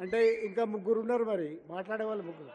అంటే ఇంకా ముగ్గురు ఉన్నారు మరి. మాట్లాడే వాళ్ళు ముగ్గురు.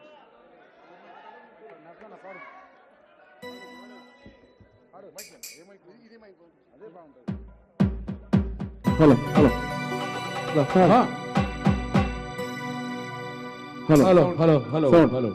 Hello hello. హలో. హలో.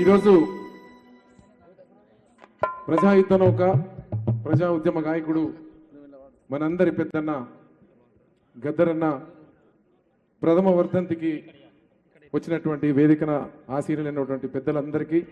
ఈరోజు ప్రజాయుద్ధ నౌక ప్రజా ఉద్యమ గాయకుడు మనందరి పెద్దన్న గద్దరన్న ప్రథమ వర్ధంతికి వచ్చినటువంటి వేదికన ఆశీనులైనటువంటి పెద్దలందరికీ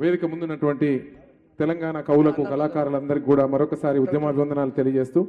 వేదిక ముందున్నటువంటి తెలంగాణ కవులకు కళాకారులందరికీ కూడా మరొకసారి ఉద్యమాభివందనాలు తెలియజేస్తూ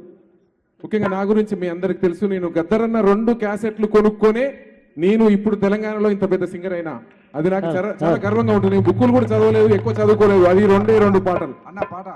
ముఖ్యంగా నా గురించి మీ అందరికి తెలుసు నేను గద్దరన్న రెండు క్యాసెట్లు కొనుక్కొనే నేను ఇప్పుడు తెలంగాణలో ఇంత పెద్ద సింగర్ అయినా. అది నాకు చాలా- గర్వంగా ఉంటుంది. బుక్కులు కూడా చదవలేదు ఎక్కువ చదువుకోలేదు. అది రెండే రెండు పాటలు. అన్న పాట.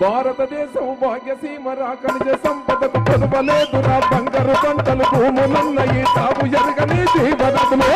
భారతదేశం భాగ్యసీమ రాకనిజ సంపదకు కొనువలేదు నా బంగారు పంటలు భూములున్న ఈ తాము ఎరగని జీవనదులు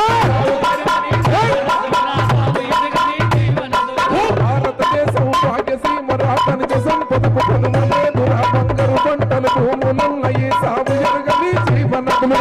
భారతదేశం భాగ్యసీమ రాకనిజ సంపదకు కొనువలేదు నా బంగారు పంటలు భూములున్న ఈ సాగు ఎరగని జీవనదులు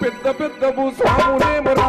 పెద్ద పెద్ద భూస్వాములేమరా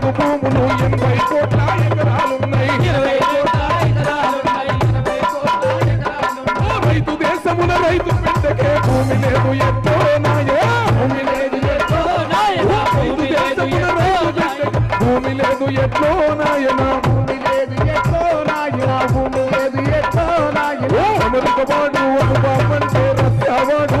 ఎట్లో నాయనా? భూమి లేదు ఎట్లో నాయనా? భూమి లేదు ఎట్లో నాయనా? అమెరికవాడు ఒక బాబంటో రష్యావాడు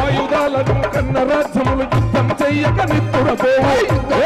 ఆయుధాలను కన్న రాజ్యములు యుద్ధం చెయ్యక నిత్తురపోవు యుద్ధం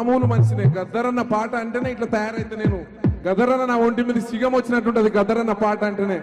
మామూలు మనిషినే. గద్దరన్న పాట అంటేనే ఇట్లా తయారైతే నేను. గద్దరన్న నా ఒంటి మీద సిగం వచ్చినట్టుంటది గద్దరన్న పాట అంటేనే.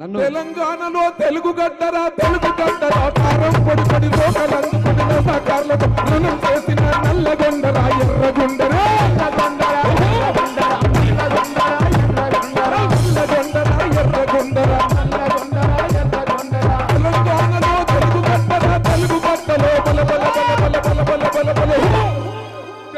నన్ను తెలంగాణలో తెలుగు గడ్డరా తెలుగు గడ్డరా కారం పొడి పొడి రోకలు అందుకుని సాకార్లతో రుణం చేసిన నల్లగొండరా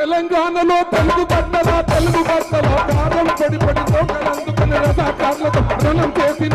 తెలంగాణలో తెలుగు బట్టల తెలుగు బట్టల కాలం పడి పొడితో కలందుకుని రణం చేసి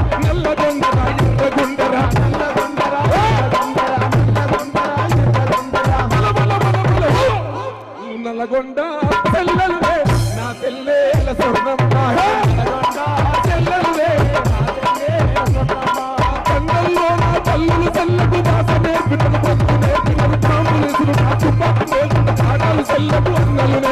నల్లగొండ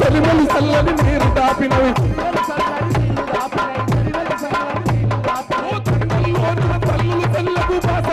చలిమలి చల్లని నీరు దాపినవి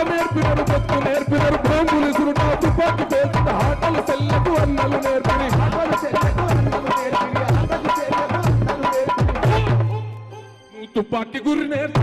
నేర్పినారు పొత్తు నేర్పినారు భూములు సురుటా తుపాకి పేర్చుట ఆటలు చెల్లకు అన్నలు నేర్పిని తుపాకి గురి నేర్పి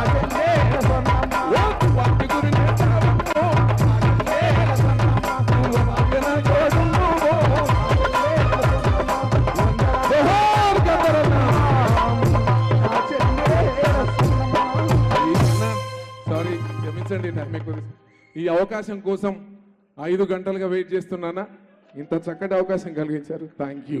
ఈ అవకాశం కోసం ఐదు గంటలుగా వెయిట్ చేస్తున్నానా? ఇంత చక్కటి అవకాశం కలిగించారు. థ్యాంక్ యూ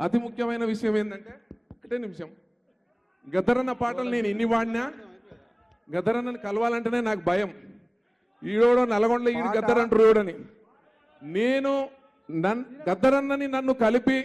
అతి ముఖ్యమైన విషయం ఏంటంటే ఒకటే నిమిషం. గద్దరన్న పాటలు నేను ఎన్ని వాడినా గద్దరన్నని కలవాలంటేనే నాకు భయం. ఈడోడో నల్గొండలో ఈడు ఈడని నేను నన్ గద్దరన్నని నన్ను కలిపి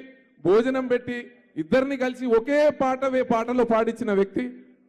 భోజనం పెట్టి ఇద్దరిని కలిసి ఒకే పాట వే- పాటలో పాడించిన వ్యక్తి.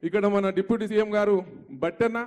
ఇక్కడ మన డిప్యూటీ సీఎం గారు బట్టన్న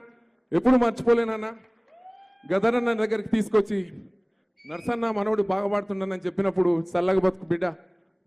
ఎప్పుడు మర్చిపోలేనన్నా గదరన్న దగ్గరికి తీసుకొచ్చి నర్సన్న మనవడు బాగా పాడుతుండనని చెప్పినప్పుడు చల్లగా బతుకు బిడ్డ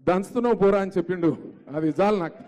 దంచుతున్నావు పోరా అని చెప్పిండు. అది చాలు నాకు.